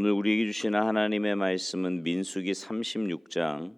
오늘 우리에게 주시는 하나님의 말씀은 민수기 36장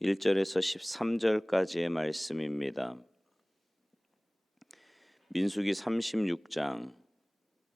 1절에서 13절까지의 말씀입니다. 민수기 36장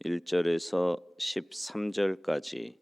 1절에서 13절까지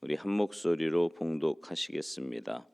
우리 한 목소리로 봉독하시겠습니다.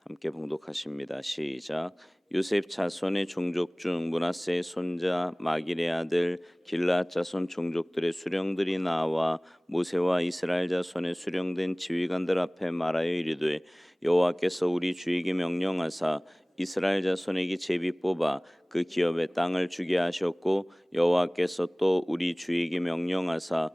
함께 봉독하십니다. 시작. 요셉 자손의 종족 중 문하세의 손자 마길의 아들 길라 자손 종족들의 수령들이 나와 모세와 이스라엘 자손의 수령된 지휘관들 앞에 말하여 이르되 여호와께서 우리 주에게 명령하사 이스라엘 자손에게 제비 뽑아 그 기업의 땅을 주게 하셨고 여호와께서 또 우리 주에게 명령하사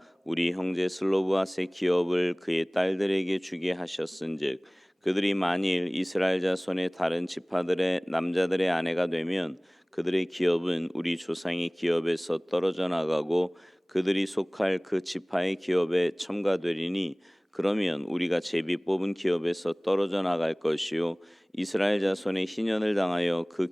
우리 형제 슬로브아스의 기업을 그의 딸들에게 주게 하셨은즉 그들이 만일 이스라엘 자손의 다른 지파들의 남자들의 아내가 되면 그들의 기업은 우리 조상의 기업에서 떨어져 나가고 그들이 속할 그 지파의 기업에 첨가되리니 그러면 우리가 제비 뽑은 기업에서 떨어져 나갈 것이요. 이스라엘 자손의 희년을 당하여 그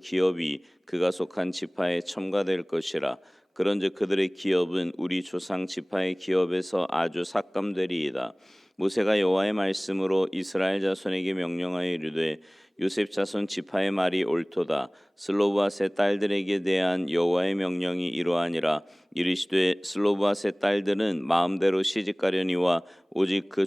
기업이 그가 속한 지파에 첨가될 것이라. 그런즉 그들의 기업은 우리 조상 지파의 기업에서 아주 삭감되리이다 모세가 여호와의 말씀으로 이스라엘 자손에게 명령하여 이르되 요셉 자손 지파의 말이 옳도다. 슬로브아스의 딸들에게 대한 여호와의 명령이 이러하니라. 이르시되 슬로브아스의 딸들은 마음대로 시집가려니와 오직 그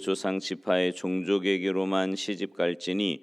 조상 지파의 종족에게로만 시집갈지니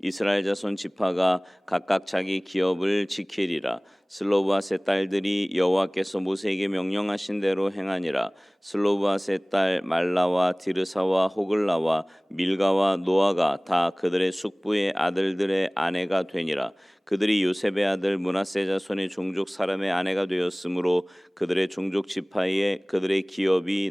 이스라엘 자손 지파가 각각 자기 기업을 지키리라. 슬로브아스의 딸들이 여호와께서 모세에게 명령하신 대로 행하니라. 슬로브아스의 딸 말라와 디르사와 호글라와 밀가와 노아가 다 그들의 숙부의 아들들의 아내가 되니라. 그들이 요셉의 아들 문하세 자손의 종족 사람의 아내가 되었으므로 그들의 종족 지파에 그들의 기업이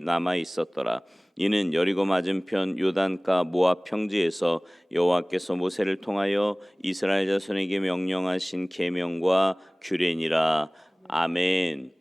남아 있었더라 이는 여리고 맞은편 요단가 모압 평지에서 여호와께서 모세를 통하여 이스라엘 자손에게 명령하신 계명과 규례니라 아멘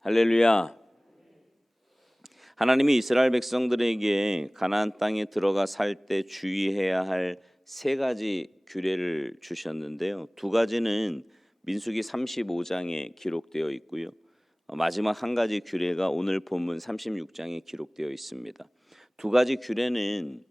할렐루야 하나님이 이스라엘 백성들에게 가나안 땅에 들어가 살 때 주의해야 할 세 가지 규례를 주셨는데요. 두 가지는 민수기 35장에 기록되어 있고요. 마지막 한 가지 규례가 오늘 본문 36장에 기록되어 있습니다. 두 가지 규례는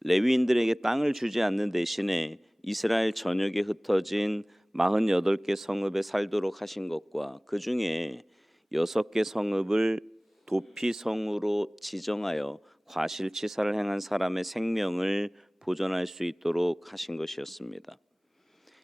레위인들에게 땅을 주지 않는 대신에 이스라엘 전역에 흩어진 48개 성읍에 살도록 하신 것과 그 중에 6개 성읍을 도피성으로 지정하여 과실치사를 행한 사람의 생명을 보존할 수 있도록 하신 것이었습니다.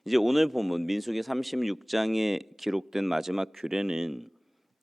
이제 오늘 본문 민수기 36장에 기록된 마지막 규례는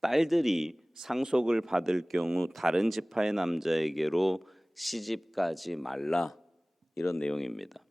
딸들이 상속을 받을 경우 다른 지파의 남자에게로 시집가지 말라 이런 내용입니다.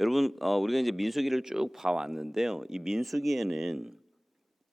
여러분 어, 우리가 이제 민수기를 쭉 봐왔는데요. 이 민수기에는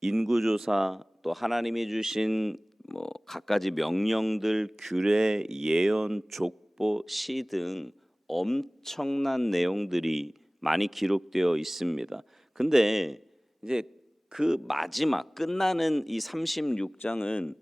인구조사 또 하나님이 주신 뭐 갖가지 명령들, 규례, 예언, 족보, 시 등 엄청난 내용들이 많이 기록되어 있습니다. 근데 이제 그 마지막 끝나는 이 36장은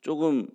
조금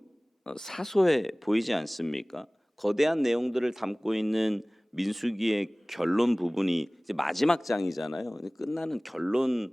어, 사소해 보이지 않습니까? 거대한 내용들을 담고 있는 민수기의 결론 부분이 마지막 장이잖아요. 끝나는 결론에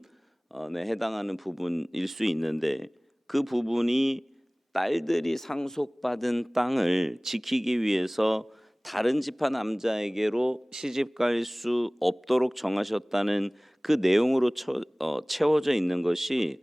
해당하는 부분일 수 있는데 그 부분이 딸들이 상속받은 땅을 지키기 위해서 다른 집파 남자에게로 시집 갈 수 없도록 정하셨다는 그 내용으로 처, 어, 채워져 있는 것이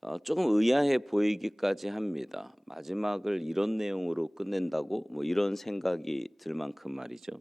어, 조금 의아해 보이기까지 합니다. 마지막을 이런 내용으로 끝낸다고 뭐 이런 생각이 들 만큼 말이죠.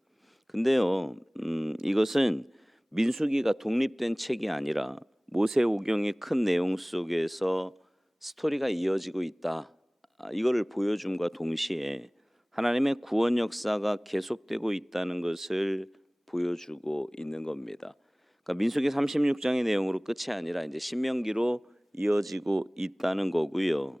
근데요, 음, 이것은 민수기가 독립된 책이 아니라 모세오경의 큰 내용 속에서 스토리가 이어지고 있다. 아, 이거를 보여줌과 동시에 하나님의 구원 역사가 계속되고 있다는 것을 보여주고 있는 겁니다. 그러니까 민수기 36장의 내용으로 끝이 아니라 이제 신명기로 이어지고 있다는 거고요.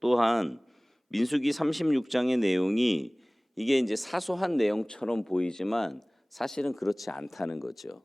또한 민수기 36장의 내용이 이게 이제 사소한 내용처럼 보이지만 사실은 그렇지 않다는 거죠.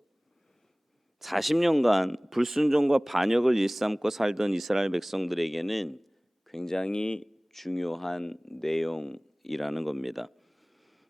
40년간 불순종과 반역을 일삼고 살던 이스라엘 백성들에게는 굉장히 중요한 내용 이라는 겁니다.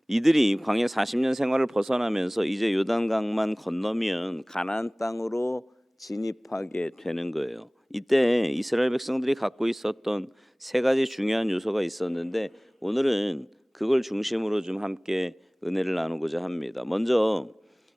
이들이 광야 40년 생활을 벗어나면서 이제 요단강만 건너면 가나안 땅으로 진입하게 되는 거예요. 이때 이스라엘 백성들이 갖고 있었던 세 가지 중요한 요소가 있었는데 오늘은 그걸 중심으로 좀 함께 은혜를 나누고자 합니다. 먼저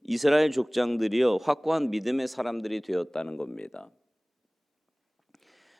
이스라엘 족장들이요 확고한 믿음의 사람들이 되었다는 겁니다.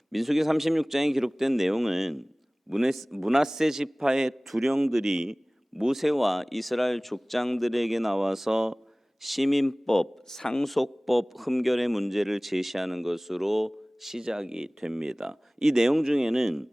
민수기 36장에 기록된 내용은 문하세 지파의 두령들이 모세와 이스라엘 족장들에게 나와서 시민법, 상속법 흠결의 문제를 제시하는 것으로 시작이 됩니다. 이 내용 중에는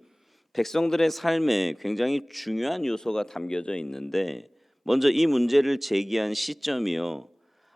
백성들의 삶에 굉장히 중요한 요소가 담겨져 있는데 먼저 이 문제를 제기한 시점이요.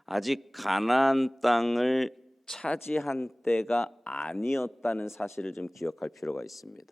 아직 가나안 땅을 차지한 때가 아니었다는 사실을 좀 기억할 필요가 있습니다.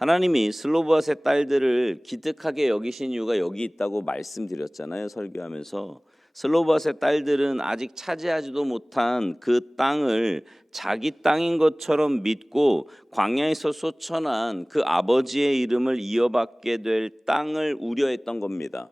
하나님이 슬로보아의 딸들을 기특하게 여기신 이유가 여기 있다고 말씀드렸잖아요. 설교하면서 슬로바스의 딸들은 아직 차지하지도 못한 그 땅을 자기 땅인 것처럼 믿고 광야에서 쏟쳐난 그 아버지의 이름을 이어받게 될 땅을 우려했던 겁니다.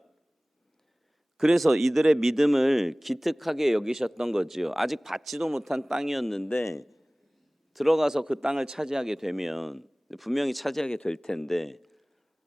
그래서 이들의 믿음을 기특하게 여기셨던 거지요. 아직 받지도 못한 땅이었는데 들어가서 그 땅을 차지하게 되면 분명히 차지하게 될 텐데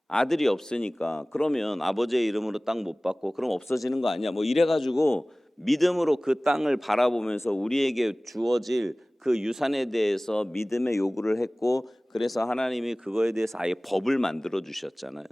아들이 없으니까 그러면 아버지의 이름으로 땅 못 받고 그럼 없어지는 거 아니야? 뭐 이래 가지고 믿음으로 그 땅을 바라보면서 우리에게 주어질 그 유산에 대해서 믿음의 요구를 했고 그래서 하나님이 그거에 대해서 아예 법을 만들어 주셨잖아요.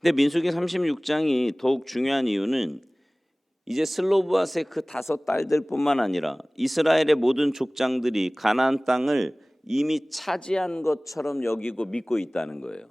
근데 민수기 36장이 더욱 중요한 이유는 이제 슬로브아스의 그 다섯 딸들뿐만 아니라 이스라엘의 모든 족장들이 가나안 땅을 이미 차지한 것처럼 여기고 믿고 있다는 거예요.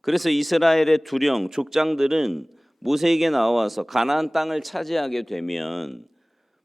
그래서 이스라엘의 두령 족장들은 모세에게 나와서 가나안 땅을 차지하게 되면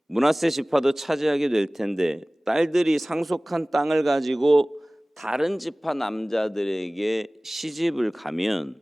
문하세 지파도 차지하게 될 텐데 딸들이 상속한 땅을 가지고 다른 지파 남자들에게 시집을 가면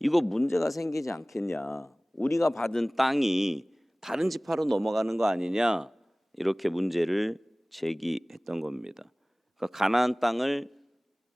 이거 문제가 생기지 않겠냐? 우리가 받은 땅이 다른 지파로 넘어가는 거 아니냐? 이렇게 문제를 제기했던 겁니다. 그러니까 가나안 땅을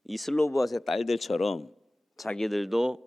이 슬로브아스의 딸들처럼 자기들도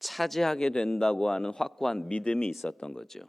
차지하게 된다고 하는 확고한 믿음이 있었던 거죠.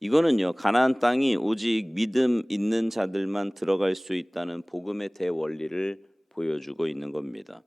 이거는요 가나안 땅이 오직 믿음 있는 자들만 들어갈 수 있다는 복음의 대원리를 보여주고 있는 겁니다.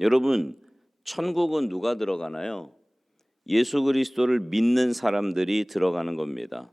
여러분 천국은 누가 들어가나요? 예수 그리스도를 믿는 사람들이 들어가는 겁니다.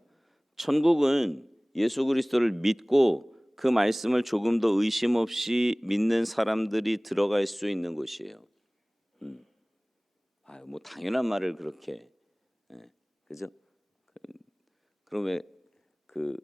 천국은 예수 그리스도를 믿고 그 말씀을 조금 더 의심 없이 믿는 사람들이 들어갈 수 있는 곳이에요. 음. 아유, 뭐 당연한 말을 그렇게, 예, 그죠? 그러면 그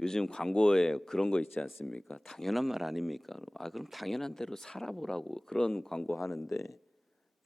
요즘 광고에 그런 거 있지 않습니까? 당연한 말 아닙니까? 아 그럼 당연한 대로 살아보라고 그런 광고 하는데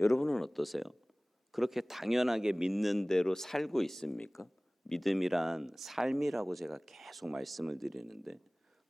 여러분은 어떠세요? 그렇게 당연하게 믿는 대로 살고 있습니까? 믿음이란 삶이라고 제가 계속 말씀을 드리는데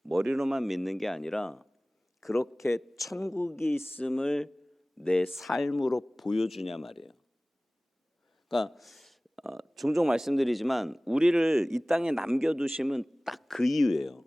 머리로만 믿는 게 아니라 그렇게 천국이 있음을 내 삶으로 보여주냐 말이에요. 그러니까 어, 종종 말씀드리지만 우리를 이 땅에 남겨두시면 딱그 이유예요.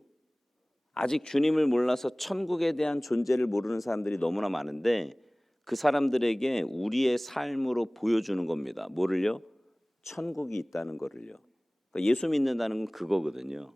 아직 주님을 몰라서 천국에 대한 존재를 모르는 사람들이 너무나 많은데 그 사람들에게 우리의 삶으로 보여주는 겁니다. 뭐를요? 천국이 있다는 거를요. 그러니까 예수 믿는다는 건 그거거든요.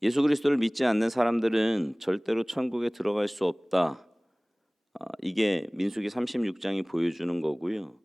예수 그리스도를 믿지 않는 사람들은 절대로 천국에 들어갈 수 없다. 아, 이게 민수기 36장이 보여주는 거고요.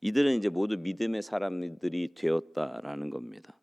이들은 이제 모두 믿음의 사람들이 되었다라는 겁니다.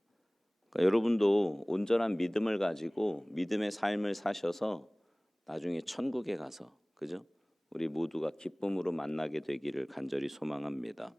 그러니까 여러분도 온전한 믿음을 가지고 믿음의 삶을 사셔서 나중에 천국에 가서 그죠? 우리 모두가 기쁨으로 만나게 되기를 간절히 소망합니다.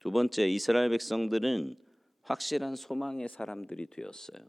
두 번째 이스라엘 백성들은 확실한 소망의 사람들이 되었어요.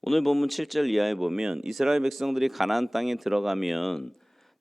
오늘 본문 7절 이하에 보면 이스라엘 백성들이 가나안 땅에 들어가면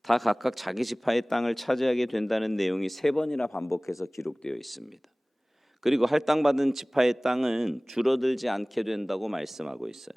다 각각 자기 지파의 땅을 차지하게 된다는 내용이 세 번이나 반복해서 기록되어 있습니다. 그리고 할당받은 지파의 땅은 줄어들지 않게 된다고 말씀하고 있어요.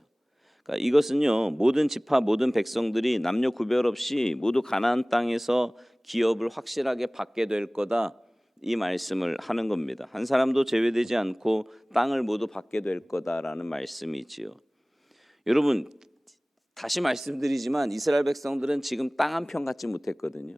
그러니까 이것은요 모든 지파 모든 백성들이 남녀 구별 없이 모두 가나안 땅에서 기업을 확실하게 받게 될 거다 이 말씀을 하는 겁니다. 한 사람도 제외되지 않고 땅을 모두 받게 될 거다라는 말씀이지요. 여러분 다시 말씀드리지만 이스라엘 백성들은 지금 땅한평 갖지 못했거든요.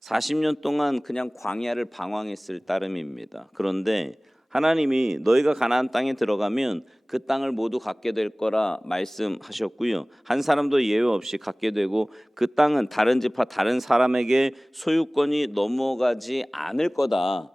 40년 동안 그냥 광야를 방황했을 따름입니다. 그런데 하나님이 너희가 가나안 땅에 들어가면 그 땅을 모두 갖게 될 거라 말씀하셨고요. 한 사람도 예외 없이 갖게 되고 그 땅은 다른 지파 다른 사람에게 소유권이 넘어가지 않을 거다.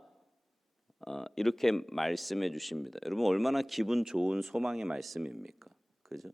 어, 이렇게 말씀해 주십니다. 여러분 얼마나 기분 좋은 소망의 말씀입니까? 그죠?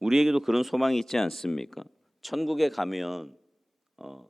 우리에게도 그런 소망이 있지 않습니까? 천국에 가면 어,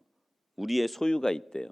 우리의 소유가 있대요.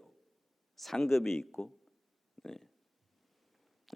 상급이 있고 네.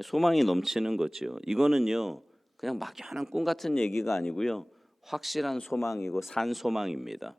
소망이 넘치는 거죠. 이거는요 그냥 막연한 꿈 같은 얘기가 아니고요 확실한 소망이고 산 소망입니다.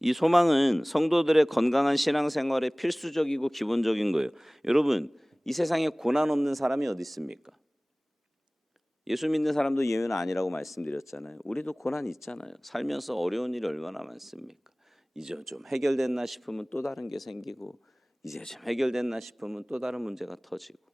이 소망은 성도들의 건강한 신앙생활에 필수적이고 기본적인 거예요. 여러분 이 세상에 고난 없는 사람이 어디 있습니까? 예수 믿는 사람도 예외는 아니라고 말씀드렸잖아요. 우리도 고난 있잖아요. 살면서 어려운 일이 얼마나 많습니까? 이제 좀 해결됐나 싶으면 또 다른 게 생기고 이제 좀 해결됐나 싶으면 또 다른 문제가 터지고.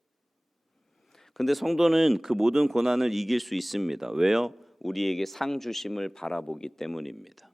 근데 성도는 그 모든 고난을 이길 수 있습니다. 왜요? 우리에게 상 주심을 바라보기 때문입니다.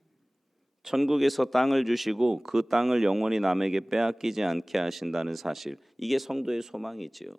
천국에서 땅을 주시고 그 땅을 영원히 남에게 빼앗기지 않게 하신다는 사실. 이게 성도의 소망이지요.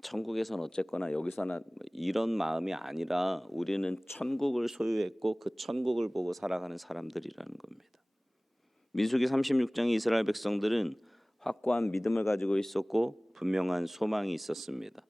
천국에선 어쨌거나 여기서나 이런 마음이 아니라 우리는 천국을 소유했고 그 천국을 보고 살아가는 사람들이라는 겁니다. 민수기 36장의 이스라엘 백성들은 확고한 믿음을 가지고 있었고 분명한 소망이 있었습니다.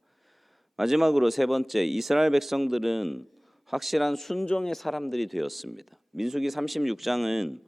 마지막으로 세 번째 이스라엘 백성들은 확실한 순종의 사람들이 되었습니다. 민수기 36장은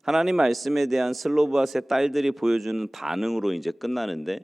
하나님 말씀에 대한 슬로브앗의 딸들이 보여주는 반응으로 이제 끝나는데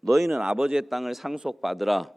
너희는 아버지의 땅을 상속받으라.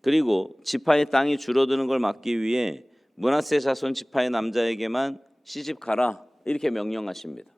그리고 지파의 땅이 줄어드는 걸 막기 위해 문하세 자손 지파의 남자에게만 시집 가라 이렇게 명령하십니다.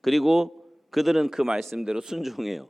그리고 그들은 그 말씀대로 순종해요.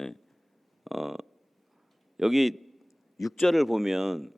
예. 어, 여기 6절을 보면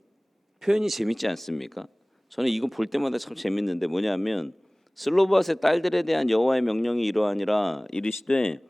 표현이 재밌지 않습니까? 저는 이거 볼 때마다 참 재밌는데 뭐냐면 슬로바스의 딸들에 대한 여호와의 명령이 이러하니라 이르시되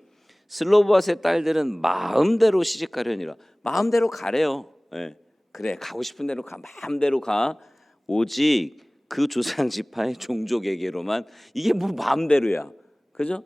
슬로바스의 딸들은 마음대로 시집 가려니라 마음대로 가래요. 예. 그래 가고 싶은 대로 가 마음대로 가 오직 그 조상 지파의 종족에게로만 이게 뭐 마음대로야 그죠?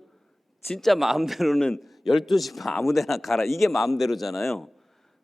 진짜 마음대로는 열두 지파 아무 데나 가라 이게 마음대로잖아요.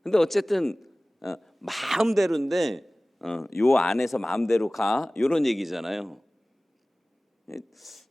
근데 어쨌든 어, 마음대로인데 어, 요 안에서 마음대로 가 이런 얘기잖아요.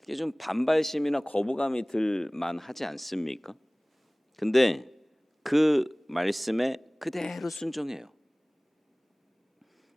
이게 좀 반발심이나 거부감이 들 만 하지 않습니까? 근데 그 말씀에 그대로 순종해요.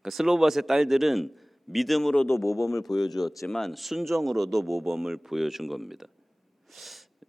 그러니까 슬로바스의 딸들은 믿음으로도 모범을 보여주었지만 순종으로도 모범을 보여준 겁니다.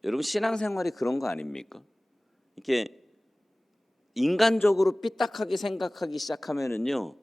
여러분 신앙생활이 그런 거 아닙니까? 이렇게 인간적으로 삐딱하게 생각하기 시작하면은요,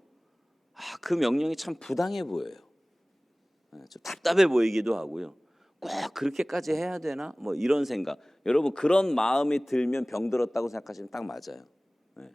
아, 그 명령이 참 부당해 보여요. 좀 답답해 보이기도 하고요. 꼭 그렇게까지 해야 되나? 뭐 이런 생각. 여러분 그런 마음이 들면 병 들었다고 생각하시면 딱 맞아요. 네.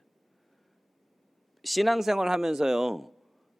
신앙생활 하면서요.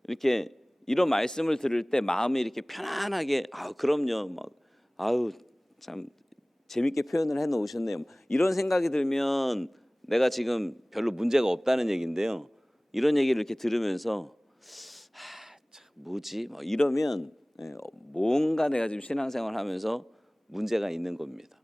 이렇게 이런 말씀을 들을 때 마음이 이렇게 편안하게 아 그럼요. 막 아우 참 재밌게 표현을 해 놓으셨네요. 이런 생각이 들면 내가 지금 별로 문제가 없다는 얘기인데요. 이런 얘기를 이렇게 들으면서 하, 참, 뭐지? 막 이러면 예, 뭔가 내가 지금 신앙생활 하면서 문제가 있는 겁니다.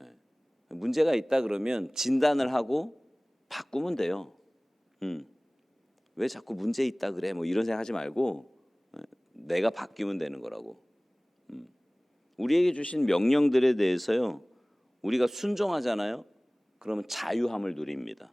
예, 문제가 있다 그러면 진단을 하고 바꾸면 돼요. 음, 왜 자꾸 문제 있다 그래? 뭐 이런 생각 하지 말고 예, 내가 바뀌면 되는 거라고. 음, 우리에게 주신 명령들에 대해서요. 우리가 순종하잖아요. 그러면 자유함을 누립니다.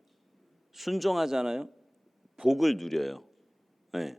순종하잖아요. 복을 누려요. 네.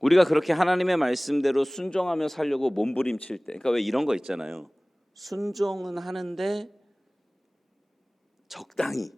우리가 그렇게 하나님의 말씀대로 순종하며 살려고 몸부림칠 때, 그러니까 왜 이런 거 있잖아요. 순종은 하는데 적당히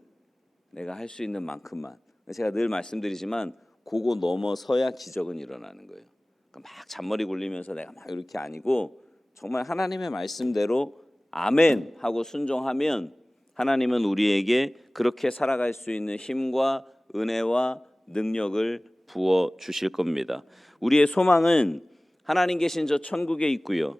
내가 할 수 있는 만큼만. 제가 늘 말씀드리지만 그거 넘어서야 기적은 일어나는 거예요. 그러니까 막 잔머리 굴리면서 내가 막 이렇게 아니고 정말 하나님의 말씀대로 아멘 하고 순종하면 하나님은 우리에게 그렇게 살아갈 수 있는 힘과 은혜와 능력을 부어 주실 겁니다. 우리의 소망은 하나님 계신 저 천국에 있고요.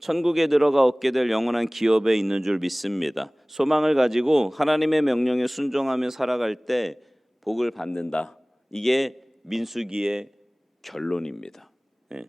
천국에 들어가 얻게 될 영원한 기업에 있는 줄 믿습니다. 소망을 가지고 하나님의 명령에 순종하며 살아갈 때 복을 받는다. 이게 민수기의 결론입니다. 예.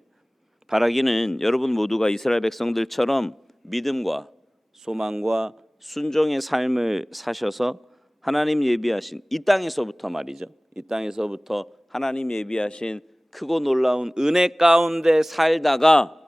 바라기는 여러분 모두가 이스라엘 백성들처럼 믿음과 소망과 순종의 삶을 사셔서 하나님 예비하신 이 땅에서부터 말이죠. 이 땅에서부터 하나님 예비하신 크고 놀라운 은혜 가운데 살다가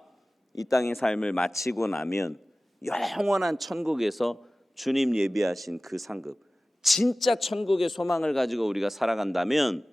이 땅의 삶을 마치고 나면 영원한 천국에서 주님 예비하신 그 상급 진짜 천국의 소망을 가지고 우리가 살아간다면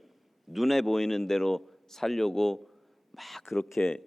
눈에 보이는 대로 살려고 막 그렇게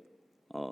어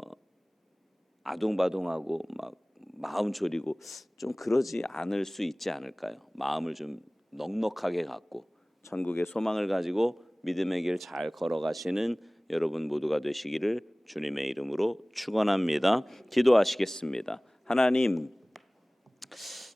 아동바동하고 막 마음 졸이고 좀 그러지 않을 수 있지 않을까요? 마음을 좀 넉넉하게 갖고 천국의 소망을 가지고 믿음의 길 잘 걸어가시는 여러분 모두가 되시기를 주님의 이름으로 축원합니다. 기도하시겠습니다. 하나님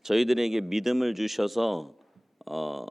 저희들에게 믿음을 주셔서 어,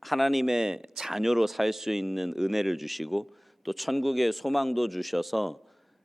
하나님의 자녀로 살 수 있는 은혜를 주시고 또 천국의 소망도 주셔서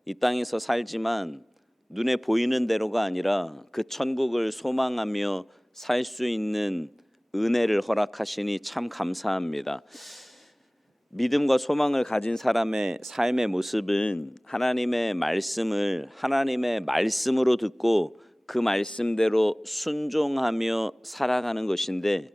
이 땅에서 살지만 눈에 보이는 대로가 아니라 그 천국을 소망하며 살 수 있는 은혜를 허락하시니 참 감사합니다. 믿음과 소망을 가진 사람의 삶의 모습은 하나님의 말씀을 하나님의 말씀으로 듣고 그 말씀대로 순종하며 살아가는 것인데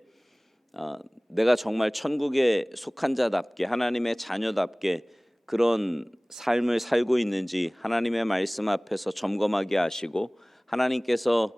어, 내가 정말 천국에 속한 자답게 하나님의 자녀답게 그런 삶을 살고 있는지 하나님의 말씀 앞에서 점검하게 하시고 하나님께서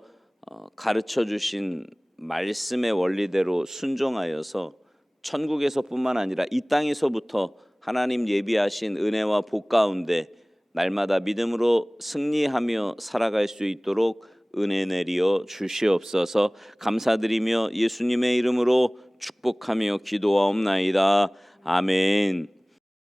어, 가르쳐 주신 말씀의 원리대로 순종하여서 천국에서뿐만 아니라 이 땅에서부터 하나님 예비하신 은혜와 복 가운데 날마다 믿음으로 승리하며 살아갈 수 있도록 은혜 내리어 주시옵소서. 감사드리며 예수님의 이름으로 축복하며 기도하옵나이다. 아멘.